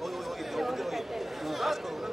Oy oy oy.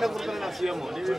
ಕಡೆ ಕೊಡ್ತಾರೆ ನಾವು ಸಿ ಎಂ ನೀವು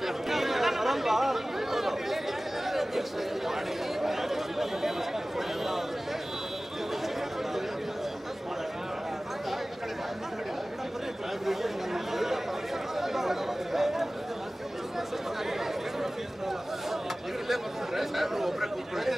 ಕಡೆ ಕೂತ್ಕೊಳ್ಳಿ.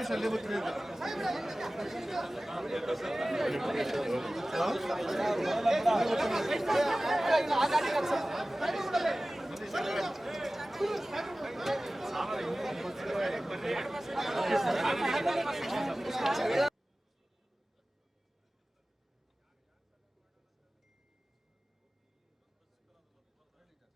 ಶ್ರೀರಂಗಪಟ್ಟಣದ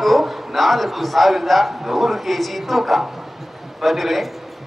ಹಾಗೂ ನಾಲ್ಕು ಸಾವಿರದ ನೂರು ಕೆಜಿ ತೂಕ. ಬಂಧುಗಳೇ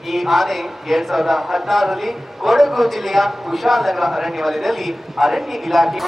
ಈ ಆನೆ ಎರಡ್ ಸಾವಿರದ ಹದಿನಾರರಲ್ಲಿ ಕೊಡಗು ಜಿಲ್ಲೆಯ ಕುಶಾಲನಗರ ಅರಣ್ಯ ವಲಯದಲ್ಲಿ ಅರಣ್ಯ ಇಲಾಖೆ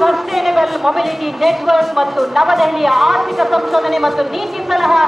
ಸಸ್ಟೈನಬಲ್ ಮೊಬಿಲಿಟಿ ನೆಟ್ವರ್ಕ್ ಮತ್ತು ನವದೆಹಲಿಯ ಆರ್ಥಿಕ ಸಂಶೋಧನೆ ಮತ್ತು ನೀತಿ ಸಲಹಾ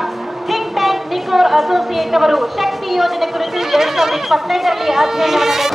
ಥಿಂಕ್ ಟ್ಯಾಂಕ್ ನಿಕೋರ್ ಅಸೋಸಿಯೇಟ್ ಅವರು ಶಕ್ತಿ ಯೋಜನೆ ಕುರಿತು ಎರಡ್ ಸಾವಿರದ ಇಪ್ಪತ್ತೈದರಲ್ಲಿ ಅಧ್ಯಯನವನ್ನು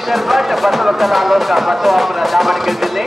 ನಡೆಸಿದರು. ಇಂದ ಜಾನಪದ ಕಲಾ ತಂಡ ನಂದೀಕೋಡು ಶಶಿಧರ್ ಭಟ್ ಬಸವ ಕಲಾಲೋಕ ಬಸವಾಪುರ ದಾವಣಗೆರೆ ಜಿಲ್ಲೆ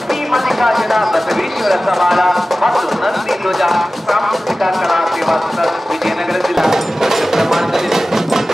ಶ್ರೀ ಮಲ್ಲಿಕಾರ್ಜುನ ಬಸವೇಶ್ವರ ಸಮಾಳ ಮತ್ತು ನಂದಿ ಧ್ವಜ ಸಾಂಸ್ಕೃತಿಕ ಕಲಾ ಸೇವಾ ಟ್ರಸ್ಟ್ ವಿಜಯನಗರ ಜಿಲ್ಲಾ ದೊಡ್ಡ ಪ್ರಮಾಣದಲ್ಲಿದೆ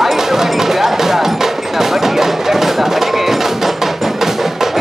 ಐದು ಅಡಿ ವ್ಯಾಸದ ಇಟ್ಟಿನ ಬಡ್ಡಿಯ ಚಕ್ರದ ಅಡಿಗೆ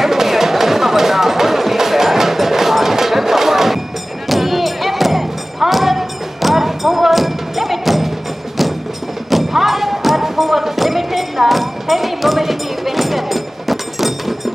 ಎಮ್ಮೆಯ ಚರ್ಮವನ್ನ ಒಣಗಿ ತಯಾರಿಸಿದ ಆ ಚರ್ಮವನ್ನು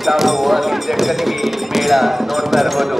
ತಾವು ಜಗತ್ತಿಗೆ ಮೇಳ ನೋಡ್ತಾ ಇರ್ಬೋದು.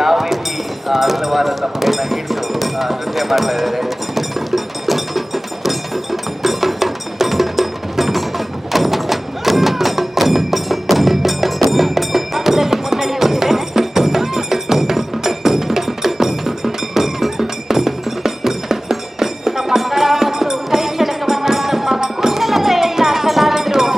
ಯಾವ ರೀತಿ ಆ ಅಗಲವಾದ ತಪ್ಪೆಯನ್ನು ಹಿಡಿದು ನೃತ್ಯ ಮಾಡ್ತಾ ಇದ್ದಾರೆ.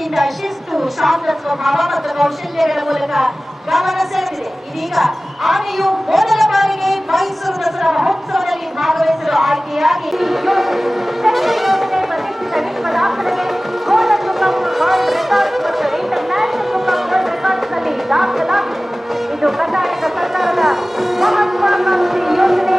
ಪ್ರೀತಿಯಿಂದ ಶಿಸ್ತು ಶಾಂತ ಸ್ವಭಾವ ಮತ್ತು ಕೌಶಲ್ಯಗಳ ಮೂಲಕ ಗಮನ ಸೆಳೆದಿದೆ. ಇದೀಗ ಆನೆಯು ಮೊದಲ ಬಾರಿಗೆ ಮೈಸೂರು ದಸರಾ ಮಹೋತ್ಸವದಲ್ಲಿ ಭಾಗವಹಿಸಲು ಆಯ್ಕೆಯಾಗಿ ಇದು ಕರ್ನಾಟಕ ಸರ್ಕಾರದ ಮಹತ್ವಾಕಾಂಕ್ಷಿ ಯೋಜನೆ.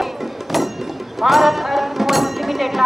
ಭಾರತ್ ಅರ್ತ್ ಮೂವತ್ ಲಿಮಿಟೆಡ್ನ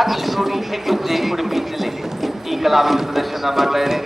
ಲಕ್ಷ ಕೋಟಿ ಹೆಗ್ಗುಜ್ಜೆ ಉಡುಪಿ ಜಿಲ್ಲೆ ಈ ಕಲಾವಿದ ಪ್ರದರ್ಶನ ಮಾಡ್ತಾ ಇದೆ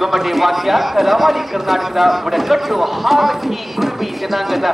ಗೊಮ್ಮಟೆ ವಾಕ್ಯ ಕರಾವಳಿ ಕರ್ನಾಟಕದ ಬುಡಕಟ್ಟು ಹಾಕಿ ಕುರುಬಿ ಜನಾಂಗದ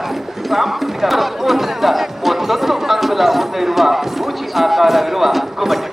ಸಾಂಸ್ಕೃತಿಕ ಮೂವತ್ತರಿಂದ ಮೂವತ್ತೊಂದು ಅಂಗುಲ ಉದ್ದ ಇರುವ ಸೂಚಿ ಆಕಾರವಿರುವ ಗೊಮ್ಮಟೆ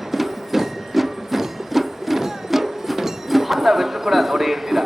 ಹಂತವೆಲ್ಲೂ ಕೂಡ ನೋಡೇ ಇರ್ತೀರ.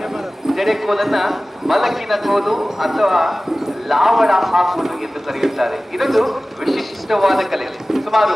ಜಡೆಕೋಲನ್ನ ಮಲಕಿನ ಕೋಲು ಅಥವಾ ಲಾವಣ ಹಾಕುವುದು ಎಂದು ಕರೆಯುತ್ತಾರೆ. ಇದೊಂದು ವಿಶಿಷ್ಟವಾದ ಕಲೆ. ಸುಮಾರು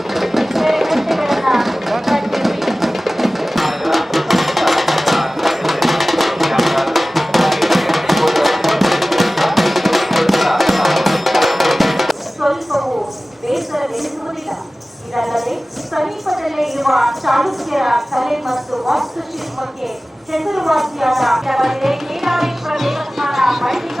ಸಮೀಪದಲ್ಲೇ ಇರುವ ಚಾಲುಕ್ಯರ ಕಲೆ ಮತ್ತು ವಾಸ್ತುಶಿಲ್ಪಕ್ಕೆ ಹೆಸರುವಾಸಿಯಾದ ಕೆಲವರಿಗೆ ಕೇದಾರೇಶ್ವರ ದೇವಸ್ಥಾನ ಬಳಿಕ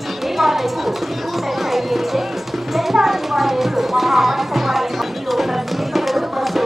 ಈ ದೇವಾಲಯವು ತ್ರಿಕೂಟ ಶೈಲಿಯಲ್ಲಿದೆ ಎಲ್ಲ ದೇವಾಲಯಗಳು ಮಹಾಮಂಟಪ ಎಂಬ ಪ್ರತಿಮೆಗಳು ಮತ್ತು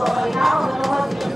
ಪರಿಣಾಮವನ್ನು ಹೊಂದಿದೆ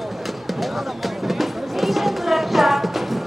ಸುರಕ್ಷಾ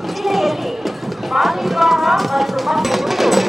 ಜಿಲ್ಲೆಯಲ್ಲಿ ಕಾರ್ಯನಿರ್ವಾಹ ಮತ್ತು ಮತ್ತು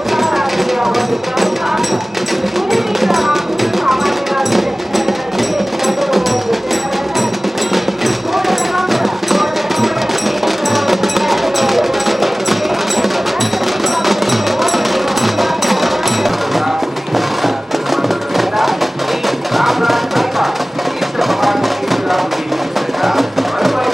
ಉದಾಹರಣೆಯ ಒಂದು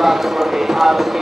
आरोग्य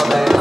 ఉదయం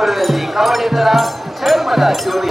ಗುರುವಿನಲ್ಲಿ ಕವಡಿತರ ಚರ್ಮದ ಜೋಡಿ.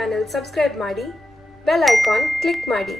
ಚಾನೆಲ್ ಸಬ್ಸ್ಕ್ರೈಬ್ ಮಾಡಿ ಬೆಲ್ ಐಕಾನ್ ಕ್ಲಿಕ್ ಮಾಡಿ.